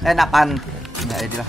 Eh napan. Enggak jadi lah.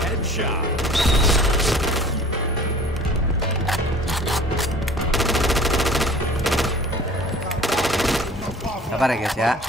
Headshot. Sabar ya guys ya.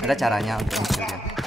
Ada caranya untuk ngekill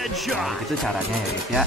dia. Chain headshot. Itu caranya ya guys ya.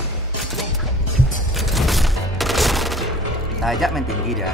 Kita ajak main tinggi dia.